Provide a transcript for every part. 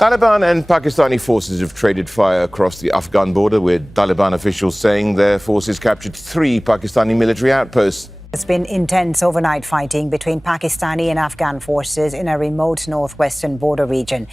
Taliban and Pakistani forces have traded fire across the Afghan border, with Taliban officials saying their forces captured three Pakistani military outposts. It's been intense overnight fighting between Pakistani and Afghan forces in a remote northwestern border region.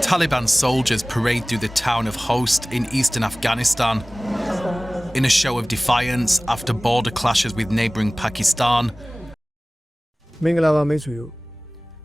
Taliban soldiers parade through the town of Host in eastern Afghanistan in a show of defiance after border clashes with neighbouring Pakistan. မင်္ဂလာပါမိတ်ဆွေတို့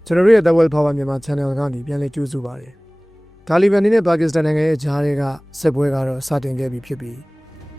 ကျွန်တော်တို့ရဲ့ The World Power မြန်မာ Channel ကနေပြန်လည်ကြိုဆိုပါရစေ။တာလီဘန်နဲ့ပါကစ္စတန်နိုင်ငံရဲ့ဂျားတွေကစစ်ပွဲကတော့စတင်ခဲ့ပြီဖြစ်ပြီး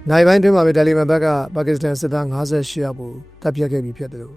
နိုင်ပိုင်းတွင်းမှာပဲတာလီဘန်ဘက်ကပါကစ္စတန်စစ်သား58ယောက်ကိုတပ်ဖြတ်ခဲ့ပြီဖြစ်တယ်လို့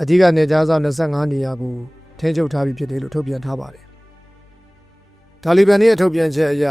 အဓိကနေကြားစား25နေရာကိုထိန်းချုပ်ထားပြီဖြစ်တယ်လို့ထုတ်ပြန်ထားပါတယ်။တာလီဘန်ရဲ့ထုတ်ပြန်ချက်အရ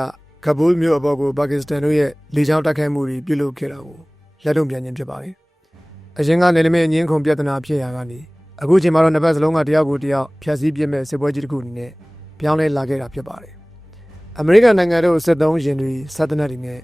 ကဘူးလ်မြို့အပေါ်ကိုပါကစ္စတန်တို့ရဲ့လေကြောင်းတိုက်ခိုက်မှုတွေပြုလုပ်ခဲ့တာကိုလက်တုံ့ပြန်ခြင်းဖြစ်ပါတယ်။အရင်ကနေလမင်းအငင်းခုန်ပြဿနာဖြစ်ရာကနေ အခုချိန်မှာတော့နှစ်ဖက်စလုံးကတယောက်ကိုတယောက်ဖျက်ဆီးပြစ်မဲ့စစ်ပွဲကြီးတစ်ခုအနေနဲ့ပြောင်းလဲလာခဲ့တာဖြစ်ပါတယ်။အမေရိကန်နိုင်ငံတို့စစ်သုံးရင်တွေစစ်တပ်တွေနဲ့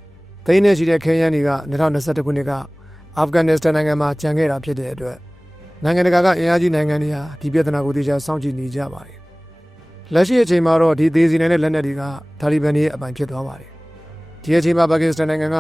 သိန်းနဲ့ရှိတဲ့ခဲယမ်းတွေက2021ခုနှစ်ကအာဖဂန်နစ္စတန်နိုင်ငံမှာကြံခဲ့တာဖြစ်တဲ့အတွက်နိုင်ငံတကာကအင်အားကြီးနိုင်ငံတွေဟာဒီပြဿနာကိုတေချာစောင့်ကြည့်နေကြပါတယ်။လက်ရှိအချိန်မှာတော့ဒီသေးစီနေတဲ့လက်နက်တွေကတာလီဘန်တွေရဲ့အပိုင်ဖြစ်သွားပါတယ်။ဒီအချိန်မှာပါကစ္စတန်နိုင်ငံက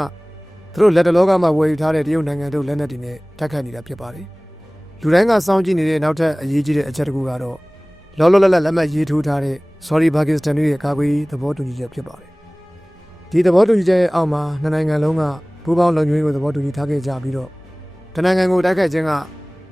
သူတို့လက်တလောကမှာဝယ်ယူထားတဲ့တရုတ်နိုင်ငံတို့လက်နက်တွေနဲ့တိုက်ခိုက်နေတာဖြစ်ပါတယ်။ လူတိုင်းကစောင့်ကြည့်နေတဲ့နောက်ထပ်အရေးကြီးတဲ့အချက်တစ်ခုကတော့လောလောလတ်လတ်လက်မှတ်ရေးထိုးထားတဲ့ Sorry Pakistan တို့ရဲ့ကာကွယ်ရေးသဘောတူညီချက်ဖြစ်ပါတယ်။ဒီသဘောတူညီချက်ရဲ့အောက်မှာနှစ်နိုင်ငံလုံးကပူးပေါင်းလုံခြုံရေးကိုသဘောတူညီထားခဲ့ကြပြီးတော့တနိုင်ငံကိုတိုက်ခိုက်ခြင်းက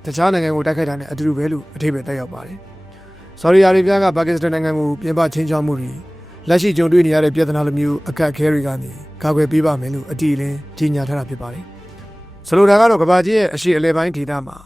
တခြားနိုင်ငံကိုတိုက်ခိုက်တာနဲ့အတူတူပဲလို့အထိပ္ပယ်တက်ရောက်ပါတယ်။ Saudi Arabia ကပါကစ္စတန်နိုင်ငံကိုပြင်ပချင်းချောင်းမှုတွေလက်ရှိကြုံတွေ့နေရတဲ့ပြဿနာလိုမျိုးအခက်အခဲတွေကနေကာကွယ်ပေးပါမယ်လို့အတီးလင်းကြီးညာထားတာဖြစ်ပါတယ်။ဆိုလိုတာကတော့ကမ္ဘာကြီးရဲ့အရှိအလဲပိုင်းဒေသမှာ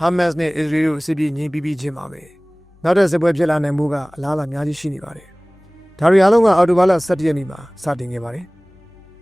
Hamas နဲ့ Israel တို့စစ်ပြေးငြိမ်းပြီးပြီးချင်းပါပဲ။နောက်တဲ့စစ်ပွဲဖြစ်လာနိုင်မှုကအလားအလာအများကြီးရှိနေပါတယ်။ဒါတွေအားလုံးကအော်တိုဘာလ17ရက်နေ့မှာစတင်ခဲ့ပါတယ်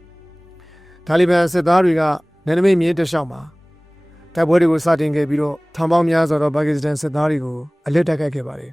။တာလီဘန်စစ်သားတွေကနယ်နိမိတ်မြေတလျှောက်မှာတိုက်ပွဲတွေကိုစတင်ခဲ့ပြီးတော့ထောင်ပေါင်းများစွာသောပါကစ္စတန်စစ်သားတွေကိုအလစ်တိုက်ခိုက်ခဲ့ပါတယ်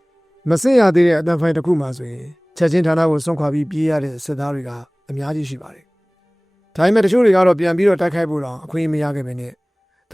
။မစင်ရသေးတဲ့အတန်ဖိုင်တစ်ခုမှဆိုရင်ချက်ချင်းဌာနကိုစွန့်ခွာပြီးပြေးရတဲ့စစ်သားတွေကအများကြီးရှိပါတယ်။ဒါပေမဲ့တချို့တွေကတော့ပြန်ပြီးတော့တိုက်ခိုက်ဖို့တော့အခွင့်အရေးမရခဲ့ပဲနဲ့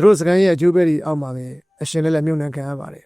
သူတို့စကန်ရဲ့အကျိုးပဲတွေအောက်မှာပဲအရှင်လက်လက်မြုပ်နှံခံရပါတယ်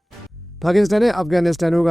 ။ပါကစ္စတန်နဲ့အာဖဂန်နစ္စတန်တို့က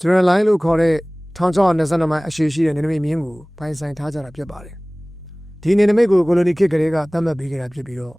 ဂျရန်လိုင်းလို့ခေါ်တဲ့1622မိုင်အရှိရှိတဲ့နေနမိတ်မြင်းကိုပိုင်ဆိုင်ထားကြတာဖြစ်ပါတယ်။ဒီနေနမိတ်ကိုကိုလိုနီခေတ်ကလေးကသတ်မှတ်ပေးခဲ့တာဖြစ်ပြီးတော့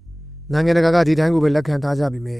နိုင်ငံတကာကဒီတိုင်းကိုပဲလက်ခံထားကြပြီးမြဲ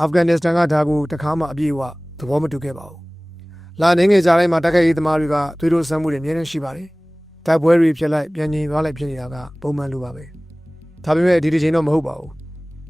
အာဖဂန်နစ္စတန်ကဒါကိုတခါမှအပြည့်အဝသဘောမတူခဲ့ပါဘူး။လာနေငယ်ကြတိုင်းမှာတိုက်ခိုက်ရေးသမားတွေကသွေးတို့ဆမ်းမှုတွေအများကြီးရှိပါတယ်။တိုက်ပွဲတွေဖြစ်လိုက်ပြန်ငြိမ်သွားလိုက်ဖြစ်နေတာကပုံမှန်လိုပါပဲ။ ဒါပေမဲ့ဒီတစ်ချိန်တော့မဟုတ်ပါဘူး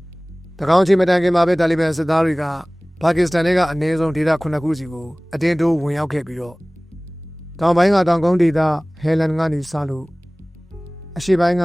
။တကောင်ချိန်မတန်ခင်မှာပဲတာလီဘန်စစ်သားတွေကပါကစ္စတန်တွေကအနည်းဆုံးဒေသ9ခုစီကိုအတင်းတိုးဝင်ရောက်ခဲ့ပြီးတော့တောင်ပိုင်းကတောင်ကုန်းဒေသဟဲလန်ကနေစလို့အရှေ့ပိုင်းက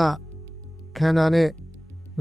ခန္ဓာနဲ့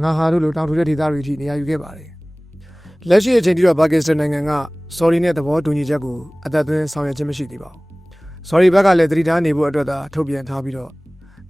ငါဟာတို့လိုတောင်ထူတဲ့ဒေသတွေအထိနေရာယူခဲ့ပါတယ်။လက်ရှိအချိန်ထိတော့ပါကစ္စတန်နိုင်ငံက sorry နဲ့သဘောတူညီချက်ကိုအသက်သွင်းဆောင်ရွက်ခြင်းမရှိသေးပါဘူး။ sorry ဘက်ကလည်းသတိထားနေဖို့အတွက်သာထုတ်ပြန်ထားပြီးတော့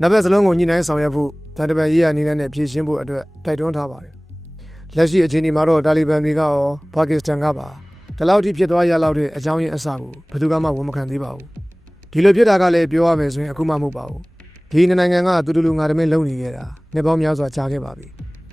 နောက်ဘက်စလုံးကိုညှိနှိုင်းဆောင်ရွက်ဖို့ တန်တပန်ရေးရအနေနဲ့ဖြည့်ရှင်းဖို့အတွက်တိုက်တွန်းထားပါတယ်။လက်ရှိအချိန်ဒီမှာတော့တာလီဘန်တွေကရောပါကစ္စတန်ကပါဒီလောက်ထိဖြစ်သွားရလောက်တဲ့အကြောင်းရင်းအစကိုဘယ်သူမှဝန်မခံသေးပါဘူး။ဒီလိုဖြစ်တာကလည်းပြောရမယ်ဆိုရင်အခုမှမဟုတ်ပါဘူး။ဒီနိုင်ငံကတူတူလူငါတမင်းလုံနေခဲ့တာနှစ်ပေါင်းများစွာကြာခဲ့ပါပြီ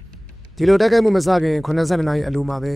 ။ဒီလိုတိုက်ခိုက်မှုမစခင်82နာရီအလိုမှာပဲ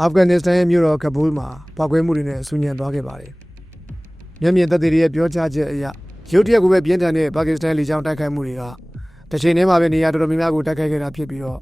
အာဖဂန်နစ္စတန်ရဲ့မြို့တော်ကဘူးလ်မှာပောက်ကွဲမှုတွေနဲ့ဆူညံသွားခဲ့ပါတယ်။မျက်မြင်သက်သေတွေရဲ့ပြောကြားချက်အရရုတ်တရက်ကိုပဲပြင်းထန်တဲ့ပါကစ္စတန်လေကြောင်းတိုက်ခိုက်မှုတွေက တစ်ချိန်တည်းမှာပဲနေရာတော်တော်များများကိုတိုက်ခိုက်ခဲ့တာဖြစ်ပြီးတော့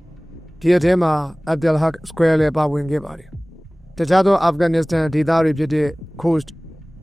ဒီအထဲမှာအဗ်ဒယ်ဟက်စကွဲလည်းပါဝင်ခဲ့ပါတယ်။တခြားသောအာဖဂန်နစ္စတန်ဒေသတွေဖြစ်တဲ့ Khost,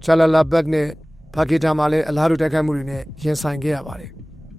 Jalalabad နဲ့ပါကီတာမှာလည်းအလားတူတိုက်ခိုက်မှုတွေနဲ့ရင်ဆိုင်ခဲ့ရပါတယ်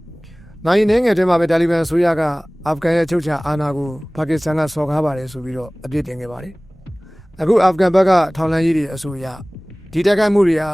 ။နိုင်နေငယ်ထဲမှာပဲတာလီဘန်ဆိုရကအာဖဂန်ရဲ့ချုပ်ချာအာဏာကိုပါကစ္စတန်ကစော်ကားပါတယ်ဆိုပြီးတော့အပြစ်တင်ခဲ့ပါတယ်။အခုအာဖဂန်ဘက်ကထောင်လှမ်းရေးတွေအဆိုအရဒီတိုက်ခိုက်မှုတွေဟာ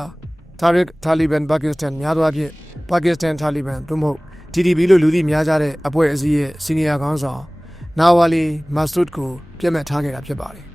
တာရစ်တာလီဘန်ပါကစ္စတန်များသောအားဖြင့်ပါကစ္စတန်တာလီဘန်သို့မဟုတ် TTP လို့လူသိများကြတဲ့အဖွဲ့အစည်းရဲ့စီနီယာခေါင်းဆောင်နာဝါလီမတ်ဆုဒ်ကိုပြစ်မှတ်ထားခဲ့တာဖြစ်ပါတယ်။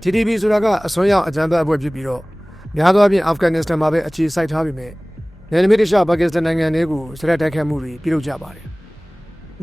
TTP ဆိုတာကအစွန်းရောက်အကြမ်းဖက်အဖွဲ့ဖြစ်ပြီးတော့များသောအားဖြင့်အာဖဂန်နစ္စတန်မှာပဲအခြေစိုက်ထားပြီးမြဲနယ်နိမိတ်တခြားပါကစ္စတန်နိုင်ငံတွေကိုစရက်တိုက်ခတ်မှုတွေပြုလုပ်ကြပါတယ်။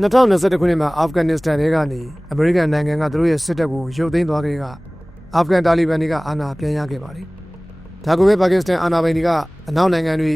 2021ခုနှစ်မှာအာဖဂန်နစ္စတန်တွေကနေအမေရိကန်နိုင်ငံကသူတို့ရဲ့စစ်တပ်ကိုရုပ်သိမ်းသွားခဲ့ကအာဖဂန်တာလီဘန်တွေကအာဏာပြန်ရခဲ့ပါတယ်။ဒါကိုပဲပါကစ္စတန်အာဏာပိုင်တွေကအနောက်နိုင်ငံတွေ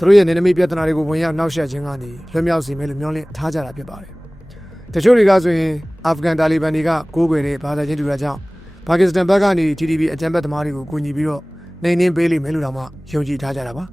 သူတို့ရဲ့နယ်နိမိတ်ပြဿနာတွေကိုဝင်ရောက်နှောက်ယှက်ခြင်းကနေလွတ်မြောက်စေမယ်လို့မျှော်လင့်ထားကြတာဖြစ်ပါတယ်။တချို့တွေကဆိုရင်အာဖဂန်တာလီဘန်တွေကကိုးကွယ်တဲ့ဘာသာချင်းတူတာကြောင့်ပါကစ္စတန်ဘက်ကနေ TTP အကြမ်းဖက်သမားတွေကိုကူညီပြီးတော့နှိမ်နှင်းပေးလိမ့်မယ်လို့တော့မှယုံကြည်ထားကြတာပါ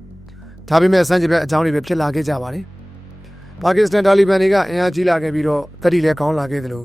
ဒါပေမဲ့စံချဘက်အကြောင်းတွေပဲဖြစ်လာခဲ့ကြပါတယ်ပါကစ္စတန်တာလီဘန်တွေကအင်အားကြီးလာခဲ့ပြီးတော့တတိလည်းကောင်းလာခဲ့သလို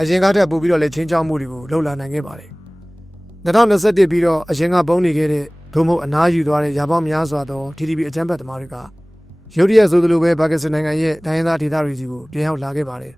အရင်ကထက်ပိုပြီးတော့လည်းချင်းချောင်းမှုတွေကိုလှုပ်လာနိုင်ခဲ့ပါတယ်2021ပြီးတော့အရင်ကပုံနေခဲ့တဲ့ ဒုံမဟုတ်အနားယူသွားတဲ့ရာပေါင်းများစွာသော TTP အကြမ်းဖက်သမားတွေကရုတ်တရက်ဆိုသလိုပဲပါကစ္စတန်နိုင်ငံရဲ့တိုင်းရင်းသားဒေသတွေစီကိုပြန်ရောက်လာခဲ့ပါတယ်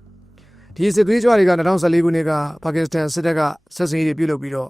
ဒီစစ်သွေးကြွတွေက2014ခုနှစ်ကပါကစ္စတန်စစ်တပ်ကဆက်စင်ရေးတွေပြုလုပ်ပြီးတော့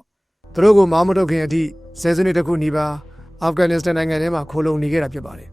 သူတို့ကိုမောင်းမထုတ်ခင်အထိဆယ်စုနှစ်တစ်ခုနီးပါးအာဖဂန်နစ္စတန်နိုင်ငံထဲမှာခိုလုံနေခဲ့တာဖြစ်ပါတယ်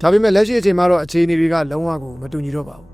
ဒါပေမဲ့လက်ရှိအချိန်မှာတော့အခြေအနေတွေကလုံးဝကိုမတူညီတော့ပါဘူး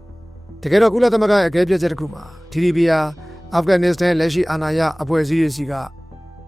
တကယ်တော့ကုလသမဂ္ဂရဲ့အကဲဖြတ်ချက်တစ်ခုမှာ TTP ဟာအာဖဂန်နစ္စတန်လက်ရှိအာဏာရအဖွဲ့အစည်းတွေစီက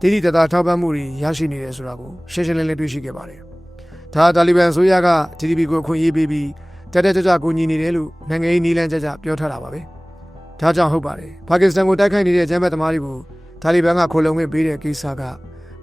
တည်တည်တသာထောက်ပံ့မှုတွေရရှိနေတယ်ဆိုတာကိုရှင်းရှင်းလင်းလင်းတွေ့ရှိခဲ့ပါတယ်။ဒါတာလီဘန်ဆိုရက TTP ကိုအခွင့်အရေးပေးပြီးတက်တက်ကြွကြွကူညီနေတယ်လို့နိုင်ငံရေးနီးလန်းကြကြပြောထားတာပါပဲ။ဒါကြောင့်ဟုတ်ပါတယ်။ပါကစ္စတန်ကိုတိုက်ခိုက်နေတဲ့ဂျမ်ဘတ်သမားတွေကိုတာလီဘန်ကခိုလုံခွင့်ပေးတဲ့ကိစ္စက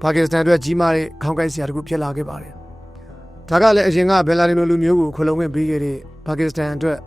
ပါကစ္စတန်အတွက်ကြီးမားတဲ့ခေါင်းကိုက်စရာတစ်ခုဖြစ်လာခဲ့ပါတယ်။ဒါကလည်းအရင်ကဘယ်လာဒီလိုလူမျိုးကိုခိုလုံခွင့်ပေးခဲ့တဲ့ပါကစ္စတန်အတွက်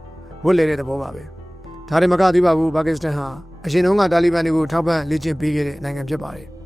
ဝတ်လေတဲ့သဘောပါပဲ။ဒါတွေမကသေးပါဘူးပါကစ္စတန်ဟာအရင်တုန်းကတာလီဘန်တွေကိုထောက်ပံ့လေ့ကျင့်ပေးခဲ့တဲ့နိုင်ငံဖြစ်ပါတယ်။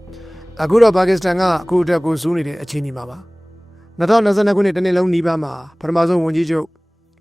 အခုတော့ပါကစ္စတန်ကအခုအတွက်ကိုစူးနေတဲ့အခြေအနေမှာပါ။2022ခုနှစ်တနေ့လုံးနီးပါးမှာပထမဆုံးဝန်ကြီးချုပ်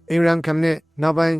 အင်ရန်ခမ်နဲ့နောက်ပိုင်း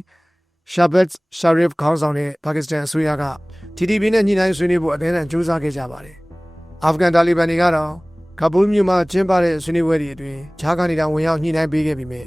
ရှာဘတ်ရှာရစ်ခေါင်းဆောင်တဲ့ပါကစ္စတန်အစိုးရက TTP နဲ့ညှိနှိုင်းဆွေးနွေးဖို့အသေးအံကြိုးစားခဲ့ကြပါတယ်။အာဖဂန်တာလီဘန်တွေကတော့ကပူးမြို့မှာကျင်းပတဲ့ဆွေးနွေးပွဲတွေအတွင်းဂျာကာနီတောင်ဝင်ရောက်ညှိနှိုင်းပေးခဲ့ပြီးမြဲ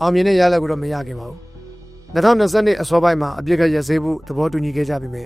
အောင်မြင်တဲ့ရလဒ်ကိုတော့မရခဲ့ပါဘူး။2020အစောပိုင်းမှာအပြစ်ကရစေဖို့သဘောတူညီခဲ့ကြပြီးမြဲ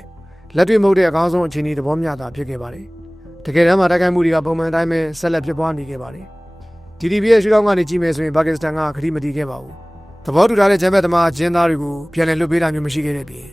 လက်တွေ့မဟုတ်တဲ့အကောင်းဆုံးအခြေအနေသဘောမျှတာဖြစ်ခဲ့ပါတယ်။ တကယ်တမ်းမှာတိုက်ခိုက်မှုတွေကပုံမှန်တိုင်းပဲဆက်လက်ဖြစ်ပွားနေခဲ့ပါတယ်။ TTP ရဲ့ရှုထောင့်ကနေကြည့်မယ်ဆိုရင်ပါကစ္စတန်ကခရီးမတီးခဲ့ပါဘူး။သဘောတူထားတဲ့ဂျမ်ဘတ်သမားဂျင်းသားတွေကိုပြန်လည်လွတ်ပေးတာမျိုးမရှိခဲ့တဲ့ပြင်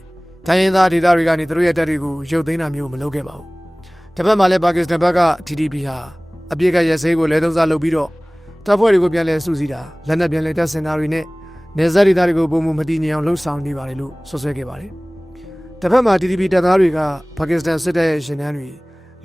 တိုင်းရင်းသားဒေသတွေကနေသူတို့ရဲ့တပ်တွေကိုရုပ်သိမ်းတာမျိုးမလုပ်ခဲ့ပါဘူး။တစ်ဖက်မှာလည်းပါကစ္စတန်ဘက်က TTP ဟာအပြစ်ကရစေးကိုလဲသုံးစားလုပ်ပြီးတော့တပ်ဖွဲ့တွေကိုပြန်လည်စုစည်းတာလက်နက်ပြန်လည်တပ်ဆင်တာတွေနဲ့နေဆက်ဒေသတွေကိုပုံမှုမတည်ငြိမ်အောင်လှုံ့ဆော်နေပါတယ်လို့ဆွဆွဲခဲ့ပါတယ်။တစ်ဖက်မှာ TTP တပ်သားတွေကပါကစ္စတန်စစ်တပ်ရဲ့ရှင်တန်းတွေ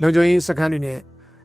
လုံခြုံရေးစခန်းတွေနဲ့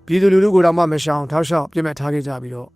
ပြည်သူလူထုကိုတော့မှမရှောင်ထောက်လျှောက်ပြစ်မှတ်ထားခဲ့ကြပြီးတော့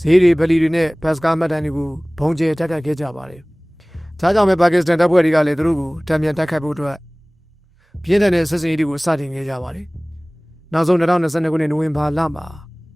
ဈေးတွေဗလီတွေနဲ့ဘတ်စကားမှတ်တမ်းတွေကိုဘုံကျဲတက်ခတ်ခဲ့ကြပါတယ်။ဒါကြောင့်ပဲပါကစ္စတန်တပ်ဖွဲ့တွေကလည်းသူတို့ကိုတံပြန်တက်ခတ်ဖို့အတွက်ပြင်းထန်တဲ့စစ်စင်ရေးတွေကိုစတင်ခဲ့ကြပါတယ်။နောက်ဆုံး2022ခုနှစ်နိုဝင်ဘာလမှာ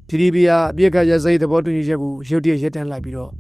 TDP ဟာအပြစ်ကရစိတ်သဘောတူညီချက်ကိုရုတ်တရက်ရပ်တန့်လိုက်ပြီးတော့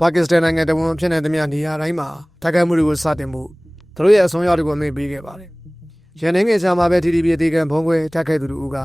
ပါကစ္စတန်နိုင်ငံတဝန်ဖြစ်နေသမျှနေရာတိုင်းမှာတိုက်ခိုက်မှုတွေကိုစတင်မှုသူတို့ရဲ့အဆုံးအရောက်တွေကိုအမိန့်ပေးခဲ့ပါတယ်။ ရန်နေငယ်ချာမှာပဲ TDP အသေးကံဘုံခွဲတိုက်ခိုက်သူတို့က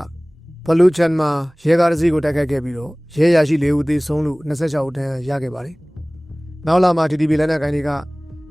ဘလူချန်မှာရဲကားတစ်စီးကိုတိုက်ခိုက်ခဲ့ပြီးတော့ရဲရရှိ၄ဦးသေဆုံးလို့26ဦးတန်းရခဲ့ပါတယ်။နောက်လာမှာ TDP လက်နက်ကိုင်တွေက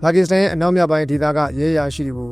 ပါကစ္စတန်ရဲ့အနောက်မြောက်ပိုင်းဒေသကရဲရရှိတွေကို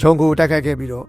ခြုံကိုတိုက်ခိုက်ခဲ့ပြီးတော့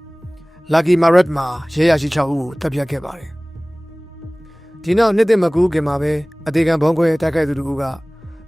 Lucky Marat မှာရဲရရှိ6ဦးကိုတပ်ဖြတ်ခဲ့ပါတယ်။ဒီနောက်နှစ်သက်မကူးခင်မှာပဲအသေးကံဘုံခွဲတိုက်ခိုက်သူတို့က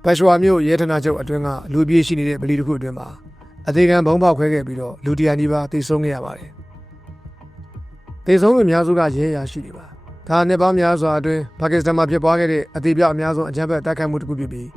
ပက်ရှဝါမြို့ရဲထနာချုပ်အတွင်းကလူပြေးရှိနေတဲ့ဗလီတစ်ခုအတွင်းမှာ အသေးကံဘုံပေါက်ခွဲခဲ့ပြီးတော့လူတရာနီးပါးသေဆုံးခဲ့ရပါတယ်။သေဆုံးသူအများစုကရဲရရှိတွေပါ။ဒါနှစ်ပေါင်းများစွာအတွင်းပါကစ္စတန်မှာဖြစ်ပွားခဲ့တဲ့အသေးပြောက်အများဆုံးအကြမ်းဖက်တိုက်ခိုက်မှုတစ်ခုဖြစ်ပြီး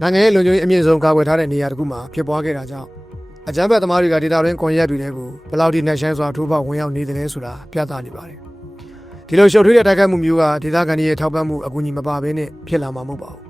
နိုင်ငံရဲ့လုံခြုံရေးအမြင့်ဆုံးကာကွယ်ထားတဲ့နေရာတစ်ခုမှာဖြစ်ပွားခဲ့တာကြောင့်အကြမ်းဖက်သမားတွေကဒေတာရင်းကွန်ရက်တွေထဲကိုဘယ်လောက်ထိနှက်ရှမ်းစွာထိုးဖောက်ဝင်ရောက်နေတယ်လဲဆိုတာပြသနေပါတယ်။ဒီလိုရှုပ်ထွေးတဲ့တိုက်ခိုက်မှုမျိုးကဒေသခံတွေရဲ့ထောက်ပံ့မှုအကူအညီမပါဘဲနဲ့ဖြစ်လာမှာမဟုတ်ပါဘူး။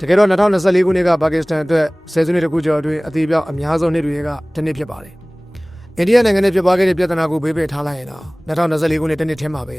တကယ်တော့2024ခုနှစ်ကပါကစ္စတန်အတွက်ဆယ်စုနှစ်တခုကျော်အတွင်းအသေးပြောက်အများဆုံးနှစ်တွေကတစ်နှစ်ဖြစ်ပါတယ်။အိန္ဒိယနိုင်ငံနဲ့ဖြစ်ပွားခဲ့တဲ့ပြဿနာကိုဘေးပယ်ထားလိုက်ရင်တော့2024ခုနှစ်တစ်နှစ်ထဲမှာပဲ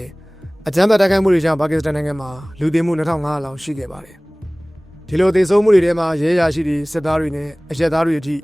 အကြမ်းဖက်တိုက်ခိုက်မှုတွေကြောင့်ပါကစ္စတန်နိုင်ငံမှာလူသေမှု2500လောက်ရှိခဲ့ပါတယ်။ဒီလိုသေဆုံးမှုတွေထဲမှာရဲရရှိတွေစစ်သားတွေနဲ့အရက်သားတွေအထိ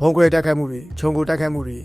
ဘုံခွဲတိုက်ခိုက်မှုတွေခြုံကိုတိုက်ခိုက်မှုတွေ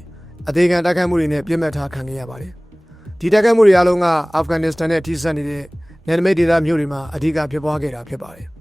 အသေးခံတိုက်ခိုက်မှုတွေနဲ့ပြစ်မှတ်ထားခံခဲ့ရပါတယ်။ဒီတိုက်ခိုက်မှုတွေအလုံးကအာဖဂန်နစ္စတန်နဲ့ထိစပ်နေတဲ့နယ်နိမိတ်ဒေသမြို့တွေမှာအဓိကဖြစ်ပွားခဲ့တာဖြစ်ပါတယ်။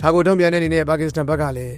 ဒါကိုတုံ့ပြန်တဲ့အနေနဲ့ပါကစ္စတန်ဘက်ကလည်း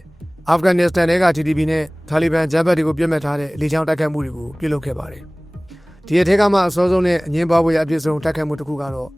အာဖဂန်နစ္စတန်တွေက TTP နဲ့တာလီဘန်ဂျမ်ဘတ်တွေကိုပြစ်မှတ်ထားတဲ့လေကြောင်းတိုက်ခိုက်မှုတွေကိုပြုလုပ်ခဲ့ပါတယ်။ဒီအထက်ကမှအစောဆုံးနဲ့အငင်းပွားပွဲအပြည့်စုံတိုက်ခိုက်မှုတစ်ခုကတော့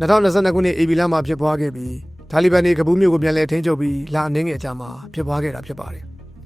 2022ခုနှစ် AB လမှာဖြစ်ပွားခဲ့ပြီးတာလီဘန်တွေကဘူးမြို့ကိုပြန်လည်ထိန်းချုပ်ပြီးလာအနှင်းငယ်အကြာမှာဖြစ်ပွားခဲ့တာဖြစ်ပါတယ်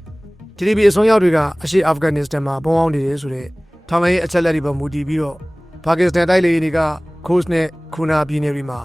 ။ TTP အစွန်းရောက်တွေကအရှေ့အာဖဂန်နစ္စတန်မှာပုံအောင်နေတယ်ဆိုတဲ့ထောင်လိုင်းအချက်လက်တွေပေါ်မူတည်ပြီးတော့ပါကစ္စတန်တိုက်လေယာဉ်တွေကခို့စ်နဲ့ခုနာပြည်နယ်တွေမှာ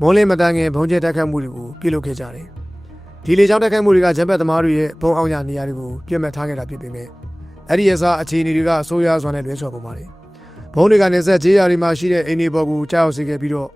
မိုးလင်းမတန်းခင်ဘုံကျဲတိုက်ခိုက်မှုတွေကိုပြုလုပ်ခဲ့ကြတယ်။ဒီလေကြောင်းတိုက်ခိုက်မှုတွေကဂျမ်ဘတ်သမားတွေရဲ့ဘုံအောင်ရနေရာတွေကိုပြစ်မှတ်ထားခဲ့တာဖြစ်ပေမဲ့အဲ့ဒီရစားအခြေအနေတွေကဆိုးရွားစွာနဲ့လွဲချော်ပုံပါတယ်။ဘုံတွေကနေဆက်ကြေးရာတွေမှာရှိတဲ့အိမ်တွေပေါ်ကိုကြားရောက်စေခဲ့ပြီးတော့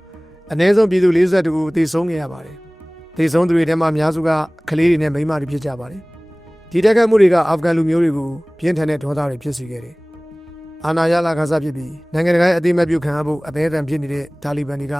အ ਨੇ ဆုံးပြည်သူ42ဦးသေဆုံးခဲ့ရပါတယ်။သေဆုံးသူတွေထဲမှာအများစုကကလေးတွေနဲ့မိန်းမတွေဖြစ်ကြပါတယ်။ဒီတိုက်ခိုက်မှုတွေကအာဖဂန်လူမျိုးတွေကိုပြင်းထန်တဲ့ဒေါသတွေဖြစ်စေခဲ့တယ်။အာဏာရလာခါစားဖြစ်ပြီးနိုင်ငံတကာရဲ့အသိအမှတ်ပြုခံရဖို့အသေးအံဖြစ်နေတဲ့တာလီဘန်တွေက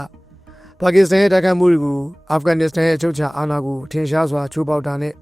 ပါကစ္စတန်ရဲ့တိုက်ခိုက်မှုတွေကိုအာဖဂန်နစ္စတန်ရဲ့အချုပ်ချာအာဏာကိုထင်ရှားစွာချိုးပေါက်တာနဲ့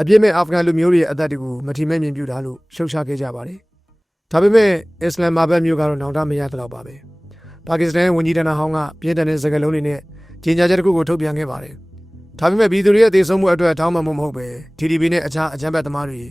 အပြစ်မဲ့အာဖဂန်လူမျိုးတွေရဲ့အသက်တွေကိုမထီမဲ့မြင်ပြတာလို့ရှုတ်ချခဲ့ကြပါတယ်။ဒါပေမဲ့အစ္စလမ်မာဘတ်မျိုးကတော့နောင်တမရတော့ပါပဲ။ပါကစ္စတန်ရဲ့ဝန်ကြီးဌာနဟောင်းကပြင်းထန်တဲ့စကားလုံးတွေနဲ့ကြေညာချက်တစ်ခုကိုထုတ်ပြန်ခဲ့ပါတယ်။ဒါပေမဲ့ပြည်သူတွေရဲ့သေဆုံးမှုအတွက်တောင်းပန်မှုမဟုတ်ပဲ TDP နဲ့အခြားအကြမ်းဖက်သမားတွေ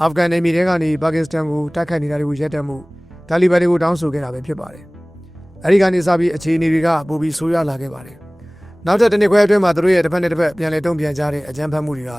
အာဖဂန်နယ်မြေထဲကနေပါကစ္စတန်ကိုတိုက်ခိုက်နေတာတွေကိုရပ်တန့်မှုတာလီဘန်တွေကိုတောင်းဆိုခဲ့တာပဲဖြစ်ပါတယ်။ အဲဒီကနေစပြီးအခြေအနေတွေကပိုပြီးဆိုးရွားလာခဲ့ပါတယ်။နောက်ထပ်တစ်နှစ်ခွဲအတွင်းမှာသူတို့ရဲ့တစ်ဖက်နဲ့တစ်ဖက်ပြန်လည်တုံ့ပြန်ကြတဲ့အကြမ်းဖက်မှုတွေက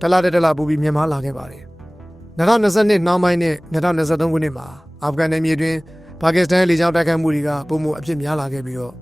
တလားတစ်တလားပိုပြီးမြင့်မားလာခဲ့ပါတယ်။2022နောက်ပိုင်းနဲ့2023ခုနှစ်မှာအာဖဂန်နယ်မြေတွင်ပါကစ္စတန်လေကြောင်းတိုက်ခိုက်မှုတွေကပုံမှုအဖြစ်များလာခဲ့ပြီးတော့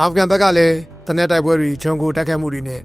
အာဖဂန်ဘက်ကလည်းတနက်တိုက်ပွဲတွေခြုံကိုတိုက်ခိုက်မှုတွေနဲ့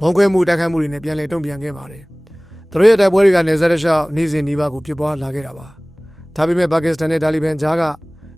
ဘုံခွဲမှုတိုက်ခိုက်မှုတွေနဲ့ပြန်လည်တုံ့ပြန်ခဲ့ပါတယ်။သူတို့ရဲ့တိုက်ပွဲတွေကနေဇက်တလျှောက်နေ့စဉ်နှီးပါးကိုဖြစ်ပွားလာခဲ့တာပါ။ဒါပေမဲ့ပါကစ္စတန်နဲ့တာလီဘန်ကြားက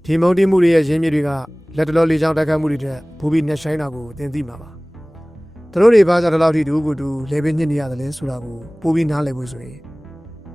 ဒီမုန်တီးမှုတွေရဲ့ရင်းမြစ်တွေကလက်တလောလေကြောင်းတိုက်ခိုက်မှုတွေတဲ့ဘူပြီးနှက်ဆိုင်တာကိုသင်သိမှာပါ။သူတို့တွေဘာကြောင့်ဒီလောက်ထိတူကိုတူလေပင်ညစ်နေရတယ်လဲဆိုတာကိုပိုပြီးနားလည်ဖို့ဆိုရင်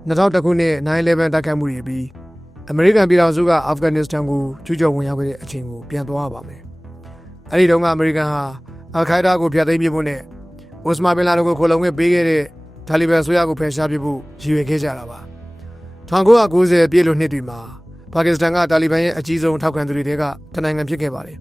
2000ခုနှစ်9/11တိုက်ခိုက်မှုတွေပြီးအမေရိကန်ပြည်ထောင်စုကအာဖဂန်နစ္စတန်ကိုကျူးကျော်ဝင်ရောက်ခဲ့တဲ့အချိန်ကိုပြန်သွားပါမယ်။အဲဒီတုန်းကအမေရိကန်ဟာအယ်ခိုင်ဒါကိုဖျက်သိမ်းပြဖို့နဲ့အိုစမာဘင်လာဒိုကိုခိုလုံခွင့်ပေးခဲ့တဲ့တာလီဘန်ဆိုရကိုဖယ်ရှားပြဖို့ရည်ရွယ်ခဲ့ကြတာပါ1990ပြည့်လို့နှစ်တွေမှာ ပါကစ္စတန်ကတာလီဘန်ရဲ့အကြီးဆုံးထောက်ခံသူတွေတဲကတနိုင်ငံဖြစ်ခဲ့ပါတယ်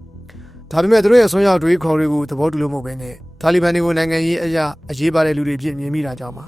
ဒါပေမဲ့သူတို့ရဲ့ဆွမ်းရောက်တွေးခေါ်တွေကိုသဘောတူလို့မဟုတ်ဘဲနဲ့တာလီဘန်တွေကိုနိုင်ငံရေးအရာအရေးပါတဲ့လူတွေဖြစ်မြင်မိတာကြောင့်ပါ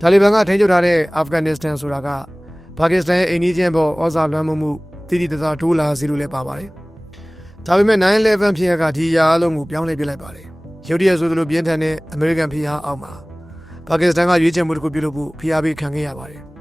တာလီဘန်ကထိန်းချုပ်ထားတဲ့အာဖဂန်နစ္စတန်ဆိုတာကပါကစ္စတန်ရဲ့အိန္ဒိယဘောဩဇာလွှမ်းမိုးမှုတည်တည်တသာထိုးလာစီလို့လည်းပါပါတယ်ဒါပေမဲ့9/11ဖြစ်ရကဒီအရာအလုံးကိုပြောင်းလဲပြလိုက်ပါတယ်ရုတ်တရက်ဆိုသလိုပြင်းထန်တဲ့အမေရိကန်ဖိအားအောက်မှာပါကစ္စတန်ကရွေးချယ်မှုတစ်ခုပြုလုပ်ဖို့ဖိအားပေးခံခဲ့ရပါတယ်။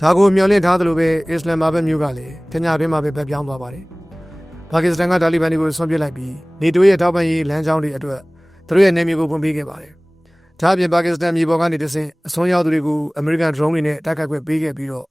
ဒါကိုမျှော်လင့်ထားသလိုပဲအစ္စလမ်မာဘတ်မျိုးကလည်းတညတွင်းမှာပဲဗက်ပြောင်းသွားပါတယ်။ပါကစ္စတန်ကတာလီဘန်တွေကိုဆွန့်ပစ်လိုက်ပြီးနေတိုးရဲ့ထောက်ပံ့ရေးလမ်းကြောင်းတွေအတွက်သူတို့ရဲ့နေမျိုးကိုဖွင့်ပေးခဲ့ပါတယ်။ဒါအပြင်ပါကစ္စတန်မြေပေါ်ကနေတဆင့်အစွန်းရောက်သူတွေကိုအမေရိကန် drone တွေနဲ့တိုက်ခိုက်ခွင့်ပေးခဲ့ပြီးတော့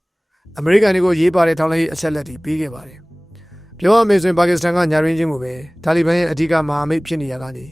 အမေရိကန်တွေကိုရေးပါတဲ့ထောက်လှမ်းရေးအချက်လက်တွေပေးခဲ့ပါတယ်။ပြောရမယ်ဆိုရင်ပါကစ္စတန်ကညာရင်းချင်းကိုပဲတာလီဘန်ရဲ့အဓိကမဟာမိတ်ဖြစ်နေရကနေ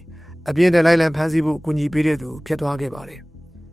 အပြင်းတဲ့လိုက်လံဖမ်းဆီးဖို့ကူညီပေးတဲ့သူဖြစ်သွားခဲ့ပါတယ်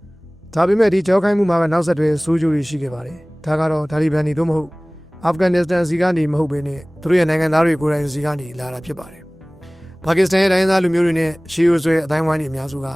။ဒါပေမဲ့ဒီကြောက်ခိုင်းမှုမှာပဲနောက်ဆက်တွဲဆိုးကျိုးတွေရှိခဲ့ပါတယ်။ ဒါကတော့တာလီဘန်တွေတို့မဟုတ်အာဖဂန်နစ္စတန်စီကနေမဟုတ်ဘဲနဲ့သူတို့ရဲ့နိုင်ငံသားတွေကိုယ်တိုင်စီကနေလာတာဖြစ်ပါတယ်။ပါကစ္စတန်ရဲ့တိုင်းရင်းသားလူမျိုးတွေနဲ့ရှီယိုဆွဲအတိုင်းဝိုင်းတွေအများစုက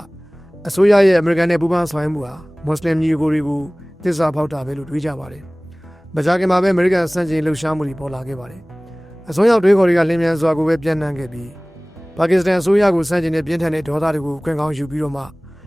အစိုးရရဲ့အမေရိကန်နဲ့ပူးပေါင်းဆောင်ရွက်မှုဟာမွတ်စလင်ညီကိုတွေကိုတစ္ဆာဖောက်တာပဲလို့တွေးကြပါတယ်။မကြာခင်မှာပဲအမေရိကန်စံချိန်လှုပ်ရှားမှုတွေပေါ်လာခဲ့ပါတယ်။အစွန်းရောက်တွေးခေါ်တွေကလင်းမြန်စွာကိုပဲပြန့်နှံ့ခဲ့ပြီးပါကစ္စတန်အစိုးရကိုစန့်ကျင်တဲ့ပြင်းထန်တဲ့ဒေါသတွေကိုခွင့်ကောင်းယူပြီးတော့မှ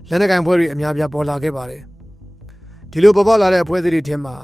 လက်နက်ကိုင်ဖွဲ့တွေအများပြားပေါ်လာခဲ့ပါတယ်။ဒီလိုပေါ်ပေါက်လာတဲ့အဖွဲ့အစည်းတွေထဲမှာ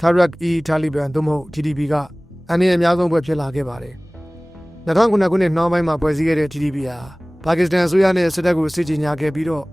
Tariq e Taliban သို့မဟုတ် TDP ကအနည်းအများဆုံးဖွဲ့ဖြစ်လာခဲ့ပါတယ်။2009ခုနှစ်နှောင်းပိုင်းမှာဖွဲ့စည်းခဲ့တဲ့ TDP ဟာပါကစ္စတန်အစိုးရနဲ့စစ်တပ်ကိုစစ်ကြေညာခဲ့ပြီးတော့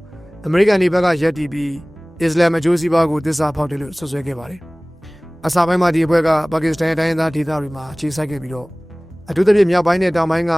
အမေရိကန်နေဘက်ကရက်တီပြီးအစ္စလာမ်အကျိုးစီးပွားကိုတစ္ဆာဖောက်တယ်လို့ဆွဆွဲခဲ့ပါတယ်။အစပိုင်းမှာဒီအဖွဲ့ကပါကစ္စတန်တိုင်းဒေသဒေသတွေမှာအခြေစိုက်ခဲ့ပြီးတော့အထူးသဖြင့်မြောက်ပိုင်းနဲ့တောင်ပိုင်းက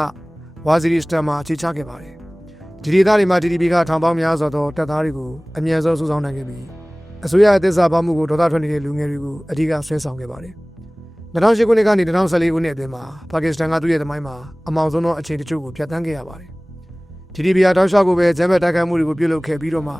ဝါဇီရီစတန်မှာအခြေချခဲ့ပါတယ်။ဒီဒေသတွေမှာ TDP ကထောင်ပေါင်းများစွာသောတပ်သားတွေကိုအမြန်ဆုံးစုဆောင်းနိုင်ခဲ့ပြီး အစိုးရရဲ့သစ္စာပေါမှုကိုဒေါသထွက်နေတဲ့လူငယ်တွေကိုအဓိကဆွဲဆောင်ခဲ့ပါတယ်။2008ခုနှစ်ကနေ2014ခုနှစ်အတွင်းမှာပါကစ္စတန်ကသူ့ရဲ့သမိုင်းမှာအမောင်ဆုံးသောအခြေတချို့ကိုဖျက်ဆီးခဲ့ရပါတယ်။ TDP ဟာတောက်လျှောက်ကိုပဲဂျမ်ဘတ်တိုက်ခိုက်မှုတွေကိုပြုလုပ်ခဲ့ပြီးတော့မှ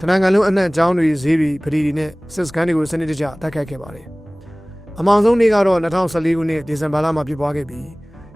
တနင်္ဂနွေလုံးအနှံ့အကြောင်းတွေဈေးတွေပရီတွေနဲ့စစ်စကန်တွေကိုစနစ်တကျတိုက်ခိုက်ခဲ့ပါတယ်။အမောင်ဆုံးနေ့ကတော့2014ခုနှစ်ဒီဇင်ဘာလမှာဖြစ်ပွားခဲ့ပြီး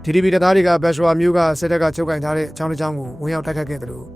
TDP တပ်သားတွေကဘက်ရှ်ဝါမျိုးကစစ်တပ်ကချုပ်ကင်ထားတဲ့အကြောင်းတစ်ကြောင်းကိုဝင်ရောက်တိုက်ခတ်ခဲ့တယ်လို့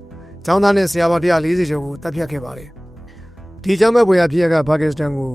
ကျောင်းသားနဲ့ဆရာပေါင်း140ကျော်ကိုတပ်ဖြတ်ခဲ့ပါတယ်။ ဒီကျောင်းဘက်ဘွေရဖြစ်ရကပါကစ္စတန်ကို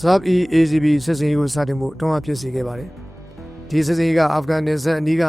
Sub-EACB စစ်စင်ရေးကိုစတင်ဖို့တွန်းအားဖြစ်စေခဲ့ပါတယ်။ဒီစစ်စင်ရေးကအာဖဂန်နစ္စတန်အနီးက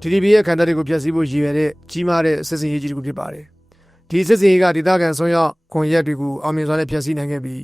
TDP ရဲ့ခံတပ်တွေကိုဖျက်ဆီးဖို့ရည်ရွယ်တဲ့ကြီးမားတဲ့စစ်စင်ရေးကြီးတစ်ခုဖြစ်ပါတယ်။ဒီစစ်စင်ရေးကဒေသခံဆွမ်းရောက်ခွန်ရက်တွေကိုအောင်မြင်စွာနဲ့ဖျက်ဆီးနိုင်ခဲ့ပြီး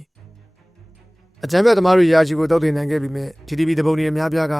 အကြမ်းဖက်သမားတွေရာချီကိုတုတ်တင်နိုင်ခဲ့ပြီးမြဲ TDP တပုံတွေအများပြားက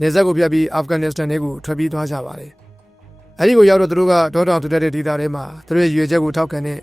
နေဆက်ကိုပြတ်ပြီးအာဖဂန်နစ္စတန်တွေကိုထွက်ပြေးသွားကြပါတယ်။အဲဒီကိုရောက်တော့သူတို့ကဒေါတောင်ထူတဲ့ဒေသထဲမှာသူတို့ရဲ့ရွေချက်ကိုထောက်ခံတဲ့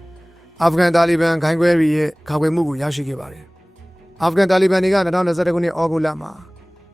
အာဖဂန်တာလီဘန်ဂိုင်းခွဲတွေရဲ့ခါခွေမှုကိုရရှိခဲ့ပါတယ်။အာဖဂန်တာလီဘန်တွေက2021ခုနှစ်ဩဂုတ်လမှာ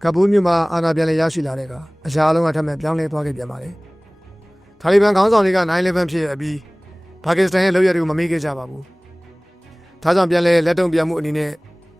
ကပူးမြို့မှာအာဏာပြန်လည်ရရှိလာတဲ့ကအရာအလုံးအထက်မဲ့ပြောင်းလဲသွားခဲ့ပြန်ပါတယ်။တာလီဘန်ခေါင်းဆောင်တွေက9/11ဖြစ်အပြီးပါကစ္စတန်ရဲ့လုပ်ရတွေကိုမမေ့ခဲ့ကြပါဘူး။ဒါကြောင့်ပြန်လဲလက်တုံ့ပြန်မှုအနေနဲ့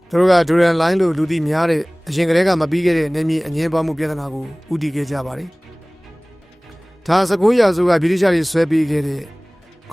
သူတို့ကဒူရန်လိုင်းလိုလူသိများတဲ့အရင်ကတည်းကမပြီးခဲ့တဲ့နေမြေအငင်းပွားမှုပြဿနာကိုဥတီခဲ့ကြပါတယ်။ဒါ19ရာစုကဗြိတိရှတွေဆွဲပြီးခဲ့တဲ့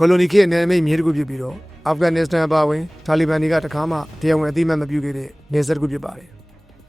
ကိုလိုနီခေတ်နယ်မိတ်မြေတစ်ခုဖြစ်ပြီးတော့အာဖဂန်နစ္စတန်အပါအဝင်တာလီဘန်တွေကတခါမှတရားဝင်အသိအမှတ်မပြုခဲ့တဲ့နေဆက်တစ်ခုဖြစ်ပါတယ်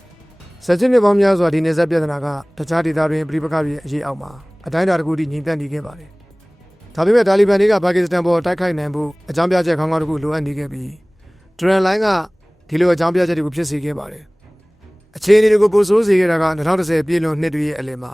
။ဆက်ချင်းနှစ်ပေါင်းများစွာဒီနေဆက်ပြဿနာကတခြားဒေသတွင်ပြည်ပခါတွေအရေးအောက်မှာအတိုင်းအတာတစ်ခုထိညီတက်နေခဲ့ပါတယ်။ဒါပေမဲ့တာလီဘန်တွေကပါကစ္စတန်ပေါ်တိုက်ခိုက်နိုင်ဖို့အကြောင်းပြချက်ခေါင်းကောင်းတစ်ခုလိုအပ်နေခဲ့ပြီးဒရန်လိုင်းကဒီလိုအကြောင်းပြချက်တွေကိုဖြစ်စေခဲ့ပါတယ်။အခြေအနေတွေကိုပိုဆိုးစေခဲ့တာက2010ပြည်လွန်နှစ်တွေရဲ့အလယ်မှာ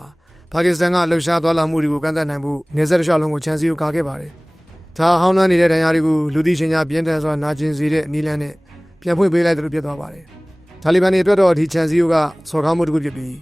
ပါကစ္စတန်ကလှုပ်ရှားသွားလာမှုတွေကိုကန့်သတ်နိုင်ဖို့နေဆက်တစ်လျှောက်လုံးကိုချန်စီကိုကာခဲ့ပါတယ်။ ဒါဟောင်းနှမ်းနေတဲ့ဒဏ်ရာတွေကိုလူသိရှင်ကြားပြင်းထန်စွာနာကျင်စေတဲ့နီလန်နဲ့ပြန်ဖွင့်ပေးလိုက်တယ်လို့ပြသွားပါတယ်။တာလီဘန်တွေအတွက်တော့ဒီချန်စီယိုကစော်ကားမှုတစ်ခုဖြစ်ပြီး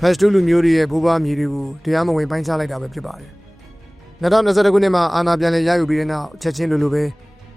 ဖက်စတူလူမျိုးတွေရဲ့ဘူဘာမြေတွေကိုတရားမဝင်ပိုင်းခြားလိုက်တာပဲဖြစ်ပါတယ်။2020ခုနှစ်မှာအာဏာပြန်လည်ရယူပြီးတဲ့နောက်ချက်ချင်းလိုလိုပဲ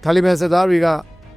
တာလီဘန်စစ်သားတွေက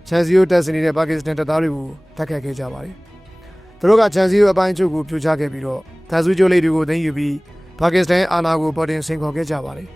ချန်စီယိုတပ်စနေတဲ့ပါကစ္စတန်တပ်သားတွေကိုတိုက်ခတ်ခဲ့ကြပါတယ်။သူတို့ကချန်စီယိုအပိုင်းချုပ်ကိုဖြိုချခဲ့ပြီးတော့တာဆူကျိုးလေးတွေကိုသိမ်းယူပြီးပါကစ္စတန်အာဏာကိုပေါ်တင်ဆင်ခေါ်ခဲ့ကြပါတယ်။တ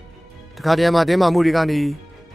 ခါတည်းမှာတင်းမာမှုတွေကနေ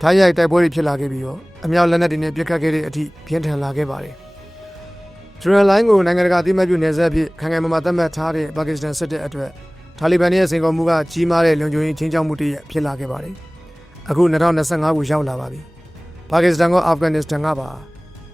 ဓာတ်ရိုက်တိုက်ပွဲတွေဖြစ်လာခဲ့ပြီးတော့အမြောက်လက်နက်တွေနဲ့ပြစ်ခတ်ခဲ့တဲ့အထိပြင်းထန်လာခဲ့ပါတယ်။ဒရန်လိုင်းကိုနိုင်ငံတကာအသိအမှတ်ပြုနေဆက်ဖြစ်ခိုင်ခိုင်မာမာသတ်မှတ်ထားတဲ့ပါကစ္စတန်စစ်တပ်အတွက်တာလီဘန်ရဲ့စိန်ခေါ်မှုကကြီးမားတဲ့လုံခြုံရေးချင်းချောက်မှုတည်းရဖြစ်လာခဲ့ပါတယ်။အခု2025ကိုရောက်လာပါပြီ။ပါကစ္စတန်ကအာဖဂန်နစ္စတန်ကပါ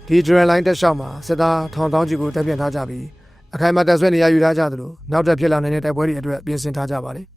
ဒီဒရန်လိုင်းတက်လျှောက်မှာစစ်သားထောင်တောင်းကြီးကိုတပ်ပြန်ထားကြပြီးအခိုင်အမာတပ်ဆွဲနေရယူထားကြသလိုနောက်တက်ဖြစ်လာနိုင်တဲ့တိုက်ပွဲတွေအတွက်ပြင်ဆင်ထားကြပါတယ်။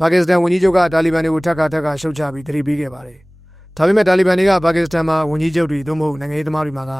ပါကစ္စတန်ဝန်ကြီးချုပ်ကတာလီဘန်တွေကိုထပ်ခါထပ်ခါရှုတ်ချပြီးတတိပေးခဲ့ပါတယ်။ဒါပေမဲ့တာလီဘန်တွေကပါကစ္စတန်မှာဝန်ကြီးချုပ်တွေသို့မဟုတ်နိုင်ငံရေးသမားတွေမှာက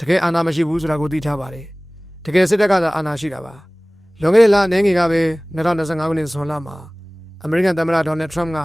တကယ်အာဏာမရှိဘူးဆိုတာကိုသိထားပါတယ်။တကယ်စစ်တပ်ကသာအာဏာရှိတာပါ။လွန်ခဲ့တဲ့လအနေငယ်ကပဲ2025ခုနှစ်ဇွန်လမှာအမေရိကန်သမ္မတဒေါ်နယ်ထရမ့်က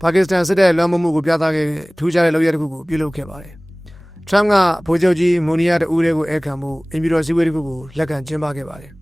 ပါကစ္စတန်စစ်တပ်ရဲ့လွှမ်းမိုးမှုကိုပြသခဲ့တဲ့ထူးခြားတဲ့လုပ်ရက်တစ်ခုကိုပြုလုပ်ခဲ့ပါတယ်။ထရမ့်ကဗိုလ်ချုပ်ကြီးမူနီယာတဦးလေးကိုအဲခံမှုအင်ပြည်တော်စည်းဝေးတစ်ခုကိုလက်ခံကျင်းပခဲ့ပါတယ်။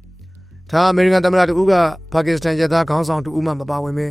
ဒါအမေရိကန်သမ္မတတဦးကပါကစ္စတန်ရဲသားခေါင်းဆောင်တဦးမှမပါဝင်ပဲ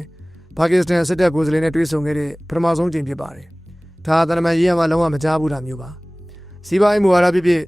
ပါကစ္စတန်စစ်တပ်ကိုယ်စားလှယ်နဲ့တွေ့ဆုံခဲ့တဲ့ပထမဆုံးကြိမ်ဖြစ်ပါတယ်။ဒါသံတမန်ရေးရမှာလုံးဝမကြားဘူးတာမျိုးပါ။စီးပွားရေးမူဝါဒဖြစ်ဖြစ်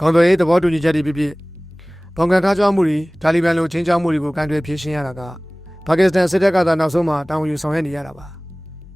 ကောင်တော်ရေးသဘောတူညီချက်တွေဖြစ်ဖြစ်ဘောင်ကန်ထားကြမှုတွေတာလီဘန်လိုချင်းချောင်းမှုတွေကိုကန်တွေဖြေရှင်းရတာကပါကစ္စတန်စစ်တပ်ကသာနောက်ဆုံးမှာတာဝန်ယူဆောင်ရွက်နေရတာပါ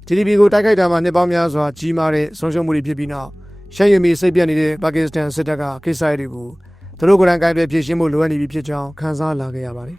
GDP ကိုတိုက်ခိုက်တာမှာနှစ်ပေါင်းများစွာကြီးမားတဲ့ဆုံးရှုံးမှုတွေဖြစ်ပြီးနောက်ရှမ်းရမီစိတ်ပြတ်နေတဲ့ပါကစ္စတန်စစ်တပ်ကကိစ္စရပ်တွေကို သူတို့ကိုယ်တိုင်ကန်တွေဖြေရှင်းဖို့လိုအပ်နေပြီဖြစ်ကြောင်းခန်းစားလာခဲ့ရပါတယ်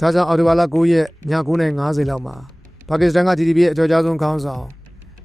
ဒါကြောင့်အော်တိုဘာလ9ရက်ည9:50လောက်မှာပါကစ္စတန်က GDP ရဲ့အကြောကြားဆုံးခေါင်းဆောင်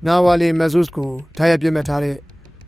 နာဝါလီမက်ဆူစ်ကိုထားရပြစ်မှတ်ထားတဲ့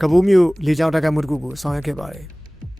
ကပူးမြို့လေကြောင်းတိုက်ခိုက်မှုတစ်ခုကိုဆောင်ရွက်ခဲ့ပါတယ်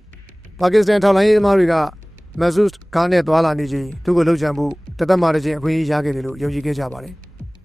။ပါကစ္စတန်ထောက်လိုင်းရေးသမားတွေကမက်ဆူစ်ကားနဲ့သွားလာနေချိန်သူ့ကိုလှုပ်ချံမှုတသက်မှတစ်ချိန်အခွင့်အရေးရခဲ့တယ်လို့ယုံကြည်ခဲ့ကြပါတယ်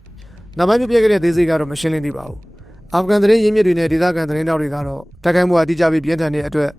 ။နောက်ပိုင်းပြပြခဲ့တဲ့သေးစိတ်ကတော့မရှင်းလင်းသေးပါဘူး။အာဖဂန်သတင်းရင်းမြစ်တွေနဲ့ဒေသခံသတင်းတောက်တွေကတော့တိုက်ခိုက်မှုအတိအကျပြီးပြင်းထန်တဲ့အတွက်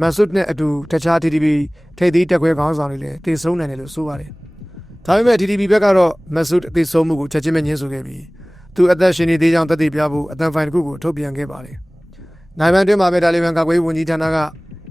မက်ဆူစ်နဲ့အတူတခြား TTP ထိပ်သီးတက်ခွဲခေါင်းဆောင်တွေလည်းတည်ဆုံနိုင်တယ်လို့ဆိုပါတယ်။ဒါပေမဲ့ TTP ဘက်ကတော့မက်ဆူစ်အသေးဆုံးမှုကိုချက်ချင်းပဲညှင်းဆိုခဲ့ပြီးသူအသက်ရှင်နေသေးကြောင်းသက်သေပြဖို့အသံဖိုင်တစ်ခုကိုထုတ်ပြန်ခဲ့ပါတယ်။နိုင်မန်တွင်မှာပဲတာလီဘန်ကာကွယ်ရေးဝန်ကြီးဌာနက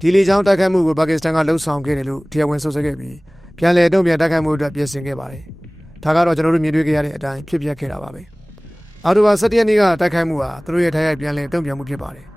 ဒီလီချောင်းတိုက်ခိုက်မှုကိုပါကစ္စတန်ကလှုပ်ဆောင်ခဲ့တယ်လို့တရားဝင်ဆိုဆွခဲ့ပြီးပြန်လည်တုံ့ပြန်တိုက်ခိုက်မှုအတွက်ပြင်ဆင်ခဲ့ပါတယ်။ဒါကတော့ကျွန်တော်တို့မြင်တွေ့ခဲ့ရတဲ့အတိုင်းဖြစ်ပျက်ခဲ့တာပါပဲ။အော်တိုဘာ17ရက်နေ့ကတိုက်ခိုက်မှုဟာသူတို့ရဲ့ထိုင်ရိုက်ပြန်လည်တုံ့ပြန်မှုဖြစ်ပါတယ်။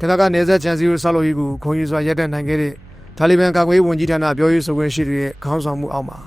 ဒါကနေဆက်ချန်စီကိုဆောက်လုပ်ရေးကိုခုံယူစွာရပ်တန့်နိုင်ခဲ့တဲ့တာလီဘန်ကာကွယ်ရေးဝန်ကြီးဌာနပြောရေးဆိုခွင့်ရှိသူရဲ့ခေါင်းဆောင်မှုအောက်မှာ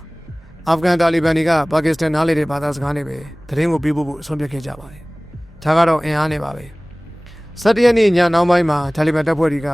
အာဖဂန်တာလီဘန်တွေကပါကစ္စတန်နားလေတဲ့ဘာသာစကားနဲ့ပဲသတင်းကိုပေးပို့ဖို့ဆုံးဖြတ်ခဲ့ကြပါတယ်။ဒါကတော့အင်အားနဲ့ပါပဲ။၁၇ရက်နေ့ညနောက်ပိုင်းမှာတာလီဘန်တပ်ဖွဲ့တွေက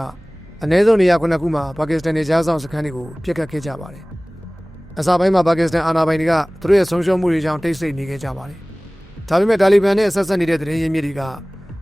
အနည်းဆုံးနေရာခုနှစ်ခုမှာပါကစ္စတန်နေကြားဆောင်စခန်းတွေကိုပြစ်ခတ်ခဲ့ကြပါတယ်။အစပိုင်းမှာပါကစ္စတန်အာဏာပိုင်တွေကသူတို့ရဲ့ဆုံးရှုံးမှုတွေကြောင့်တိတ်ဆိတ်နေခဲ့ကြပါတယ်။ဒါပေမဲ့တာလီဘန်နဲ့ဆက်ဆက်နေတဲ့သတင်းရင်းမြစ်တွေက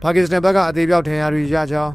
ပါကစ္စတန်ဘက်ကအသေးပြောက်ထင်ရတွေရကြောင်း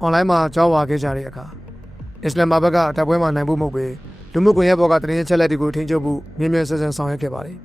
အွန်လိုင်းမှာကြောက်ဝါခဲ့ကြတဲ့အခါအစ္စလာမ်မာဘတ်ကတပ်ပွဲမှာနိုင်ဖို့မဟုတ်ပဲလူမှုကွန်ရက်ပေါ်ကသတင်းချက်လက်တွေကိုထိန်းချုပ်ဖို့မြင်းမြန်းဆက်ဆန်ဆောင်ရွက်ခဲ့ပါတယ်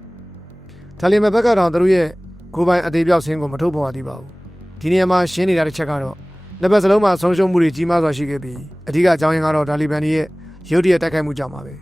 ။တာလီဘန်ဘက်ကတော့သူတို့ရဲ့ကိုယ်ပိုင်အသေးပြောက်ဆင်းကိုမထုတ်ဖော်ရသေးပါဘူး။ဒီနေရာမှာရှင်းနေတာတစ်ချက်ကတော့လက်ပတ်စလုံးမှာဆုံးရှုံးမှုတွေကြီးမားစွာရှိခဲ့ပြီးအဓိကအကြောင်းရင်းကတော့တာလီဘန်တွေရဲ့ရုတ်တရက်တိုက်ခိုက်မှုကြောင့်ပါပဲ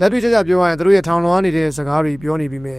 လက်တွေ့ကျကျပြောရရင်သူတို့ရဲ့ထောင်လွှားနေတဲ့စကားတွေပြောနေပြီးမြဲ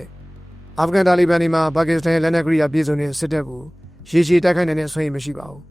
အာဖဂန်တာလီဘန်တွေမှာပါကစ္စတန်ရဲ့လက်နက်ကရိယာပြည်စုံတဲ့စစ်တပ်ကို ရေရှည်တိုက်ခိုက်နိုင်တဲ့ဆွေးနွေးမရှိပါဘူး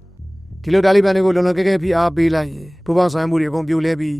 ဒီလိုတာလီဘန်တွေကိုလုံလုံကဲကဲဖိအားပေးလိုက်ရင်ပူပေါင်းဆောင်ရွက်မှုတွေအကုန်ပြိုလဲပြီး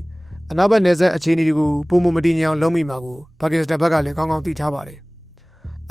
အနောက်ဘက်နယ်စပ်အခြေအနေတွေကိုပုံမမတည်ငြိမ်အောင်လုပ်မိမှာကိုပါကစ္စတန်ဘက်ကလည်းကောင်းကောင်းသိထားပါတယ်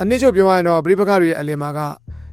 အနည်းချုပ်ပြောရရင်တော့ပြည်ပခါတွေရဲ့အလယ်မှာက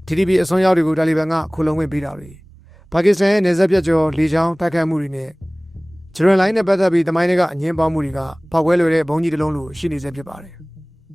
TTP အစွန်းရောက်တွေကိုတာလီဘန်ကခိုလုံဝင်ပေးတာတွေပါကစ္စတန်ရဲ့နေဆက်ပြတ်ကျော်လေကြောင်းတိုက်ခိုက်မှုတွေနဲ့ဂျရန်လိုင်းနဲ့ပတ်သက်ပြီးတမိုင်းတွေကအငင်းပေါင်းမှုတွေကဖောက်ခွဲလွယ်တဲ့ဘုံကြီးတစ်လုံးလိုရှိနေစေဖြစ်ပါတယ်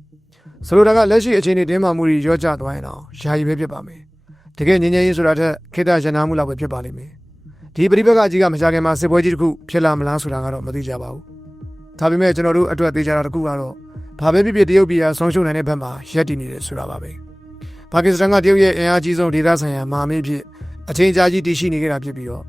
။ဆိုလိုတာကလက်ရှိအခြေအနေတင်းမာမှုတွေရောကြသွားရင်တော့ယာယီပဲဖြစ်ပါမယ်။ တကယ်ငြင်းငြင်းရေးဆိုတာထက်ခေတ္တရနာမှုလောက်ပဲဖြစ်ပါလိမ့်မယ်။ဒီပရိပက္ခကြီးကမကြခင်မှာစစ်ပွဲကြီးတစ်ခုဖြစ်လာမလားဆိုတာကတော့မသိကြပါဘူး။ဒါပေမဲ့ကျွန်တော်တို့အတွက်သိကြတာတစ်ခုကတော့ဘာပဲဖြစ်ဖြစ်တရုတ်ပြည်ကဆုံးရှုံးနိုင်တဲ့ဘက်မှာရက်တည်နေတယ်ဆိုတာပါပဲ။ပါကစ္စတန်ကတရုတ်ရဲ့အင်အားကြီးဆုံးဒေသဆိုင်ရာမဟာမိတ်ဖြစ်အချိန်ကြာကြီးတည်ရှိနေခဲ့တာဖြစ်ပြီးတော့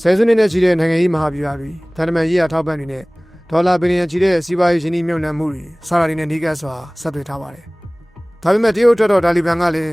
ဆယ်စုနှစ်နဲ့ချီတဲ့နိုင်ငံရေးမဟာဗျူဟာတွေတန်တမန်ရေးရာထောက်ပံ့တွေနဲ့ဒေါ်လာဘီလီယံချီတဲ့စီးပွားရေးရှင်နှီးမြှုပ်နှံမှုတွေစတာတွေနဲ့နှီးကပ်စွာဆက်သွယ်ထားပါတယ်။ဒါပေမဲ့တရုတ်အတွက်တော့တာလီဘန်ကလည်း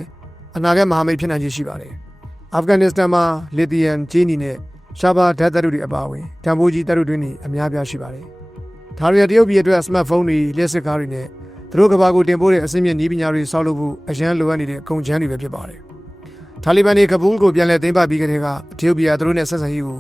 အနာဂတ်မဟာမိတ်ဖြစ်နိုင်ခြေရှိပါတယ်။အာဖဂန်နစ္စတန်မှာလီသီယမ်ဂျီနီနဲ့ရှာဘာဓာတ်သတ္တုတွေအပါအဝင်တန်ဖိုးကြီးသတ္တုတွေနေအများပြားရှိပါတယ်။ဒါရီယာတရုတ်ပြည်အတွက်စမတ်ဖုန်းတွေလျှက်စစ်ကားတွေနဲ့သူတို့ကဘာကိုတင်ပို့တဲ့အစိမ့်မြင့်နည်းပညာတွေဆောက်လုပ်ဖို့အရန်လိုအပ်နေတဲ့ကုန်ချမ်းတွေပဲဖြစ်ပါတယ်။တာလီဘန်တွေကဘူးလ်ကိုပြန်လည်သိမ်းပိုက်ပြီးတဲ့ကတရုတ်ပြည်ကသူတို့နဲ့ဆက်ဆံရေးကို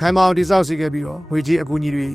ခိုင်မာအောင်တည်ဆောက်စီခဲ့ပြီးတော့ဝေကြီးအကူအညီတွေ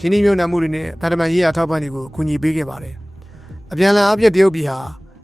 ရင်းနှီးမြှုပ်နှံမှုတွေနဲ့တာတမန်ရေးရာထောက်ပံ့တွေကိုအကူအညီပေးခဲ့ပါတယ်။အပြန်အလှန်အပြည့်တရုတ်ပြည်ဟာ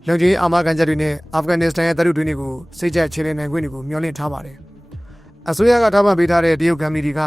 လုံခြုံရေးအာမခံချက်တွေနဲ့အာဖဂန်နစ္စတန်ရဲ့တပ်တွေတွေကိုစိတ်ကြိုက်ခြေလှမ်းနိုင်ခွင့်တွေကိုမျှော်လင့်ထားပါတယ်။အစိုးရကထောက်ပံ့ပေးထားတဲ့တရုတ်ကမ္ဘာတွေက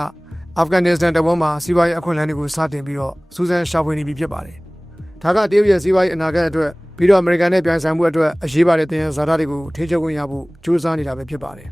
အာဖဂန်နစ္စတန်တဝန်မှာစီးပွားရေးအခွင့်အလမ်းတွေကိုစတင်ပြီးတော့စူးစမ်းရှာဖွေနေပြီဖြစ်ပါတယ်။ဒါကတရုတ်ရဲ့စီးပွားရေးအနာဂတ်အတွက်ပြီးတော့အမေရိကန်နဲ့ပြိုင်ဆိုင်မှုအတွက်အရေးပါတဲ့တင်ရဇာတာတွေကိုထိချုပ်ခွင့်ရဖို့ကြိုးစားနေတာပဲဖြစ်ပါတယ်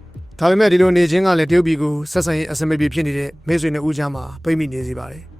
။ဒါပေမဲ့ဒီလိုနေချင်းကလည်းတရုတ်ပြည်ကိုဆက်ဆံရေးအဆင်မပြေဖြစ်နေတဲ့မိတ်ဆွေနဲ့ဦးချမ်းမှာပိတ်မိနေစီပါတယ်။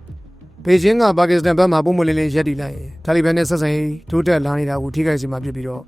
ဘေဂျင်းကပါကစ္စတန်ဘက်မှာပုံမလင်းလင်းရက်တီလိုက်ရင်တာလီဘန်နဲ့ဆက်ဆံရေးထိုးတက်လာနေတာကိုထိခိုက်စေမှာဖြစ်ပြီးတော့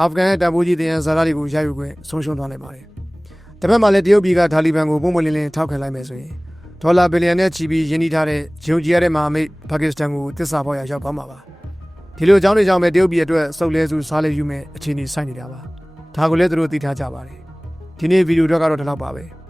အာဖဂန်ရဲ့တပ်ပိုးကြီးတင်ရဇာတာတွေကိုရယူခွင့်ဆုံးရှုံးသွားနိုင်ပါတယ်။တစ်ဖက်မှာလည်းတရုတ်ပြည်ကတာလီဘန်ကိုပုံမလင်းလင်းထောက်ခံလိုက်မယ်ဆိုရင်ဒေါ်လာဘီလီယံနဲ့ချီပြီးယင်းနှီးထားတဲ့ဂျုံကြီးရတဲ့မဟာမိတ်ပါကစ္စတန်ကိုတစ္ဆာပေါ်ရရောက်သွားမှာပါ။ဒီလိုအကြောင်းတွေကြောင့်ပဲတရုတ်ပြည်အတွက်စုပ်လဲစုစားလဲယူမဲ့အခြေအနေဆိုင်နေတာပါ။ဒါကိုလည်းသူတို့သိထားကြပါတယ်။ဒီနေ့ဗီဒီယိုတော့ကတော့ဒီလောက်ပါပဲ။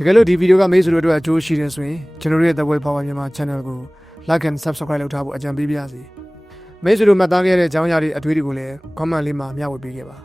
တကယ်လို့ဒီဗီဒီယိုကမေးဆိုလို့အတွက်အကျိုးရှိတယ်ဆိုရင်ကျွန်တော်တို့ရဲ့ The Way Power မြန်မာ Channel ကို Like and Subscribe လုပ်ထားဖို့အကြံပေးပါရစေမေးဆိုလို့မှတ်သားခဲ့တဲ့အကြောင်းအရာတွေအထွေးတွေကိုလည်း comment လေးမှာမျှဝေပေးခဲ့ပါ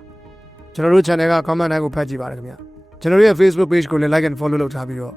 ကျွန်တော်တို့ channel က comment တိုင်းကိုဖတ်ကြည့်ပါတယ်ခင်ဗျကျွန်တော်တို့ရဲ့ Facebook page ကိုလည်း Like and Follow လုပ်ထားပြီးတော့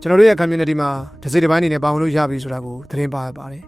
ကျွန်တော်တို့ရဲ့ community မှာတစ်စိတ်တစ်ပိုင်းအနေနဲ့ပါဝင်လို့ရပြီဆိုတာကိုသတင်းပါရပါတယ်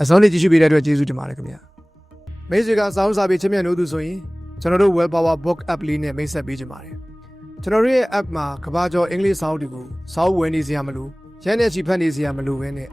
အစောလေးကြည့်ရှုပေးတဲ့အတွက်ကျေးဇူးတင်ပါတယ်ခင်ဗျမေးဆိုကအစောင်းစာပေချစ်မြတ်လို့သူဆိုရင်ကျွန်တော်တို့ Well Power Book App လေးနဲ့မိတ်ဆက်ပေးကြပါတယ် ကျွန်တော်တို့ရဲ့ app မှာကဘာကျော်အင်္ဂလိပ်စာအုပ်တွေကိုစာအုပ်ဝယ်နေစရာမလိုရန်တဲ့ချီဖတ်နေစရာမလိုပဲနဲ့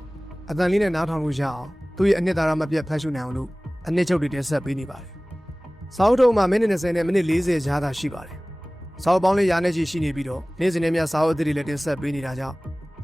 အတန်လေးနဲ့နားထောင်လို့ရအောင်သူ့ရဲ့အနှစ်သာရမပြတ်ဖတ်ရှုနိုင်အောင်လို့အနှစ်ချုပ်တွေတက်ဆက်ပေးနေပါတယ်။စာအုပ်ထုံးမှာမိနစ်20နဲ့မိနစ်40ကြားသာရှိပါတယ်။စာအုပ်ပေါင်းလေးရာနဲ့ချီရှိနေပြီးတော့နေ့စဉ်နဲ့မြတ်စာအုပ်အသစ်တွေလည်းတင်ဆက်ပေးနေတာကြောင့်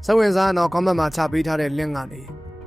စက်ဝင်စားအောင် comment မှာချပေးထားတဲ့ link ကနေ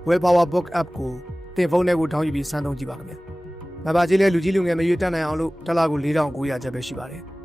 Well Power Book App ကိုတင်ဖုန်းထဲကိုထောင်းယူပြီးစမ်းသုံးကြည့်ပါခင်ဗျာ။မဘာကြီးလေးလူကြီးလူငယ်မရွေးတက်နိုင်အောင်လို့တစ်လကို4900ကျပ်ပဲရှိပါတယ်။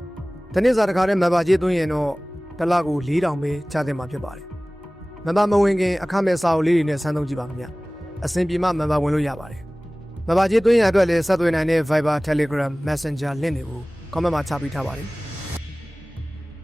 တနေ့စာတစ်ခါတည်းမဘာကြီးသွင်းရင်တော့တစ်လကို4000ပဲချတင်မှာဖြစ်ပါတယ်။မဘာမဝင်ခင်အခမဲ့စာအုပ်လေးတွေနဲ့ဆန်းသုံးကြည့်ပါခင်ဗျ။အဆင်ပြေမှမဘာဝင်လို့ရပါတယ်။မဘာကြီးသွင်းရအတွက်လည်းဆက်သွယ်နိုင်တဲ့ Viber, Telegram, Messenger link တွေကို comment မှာချပေးထားပါတယ်။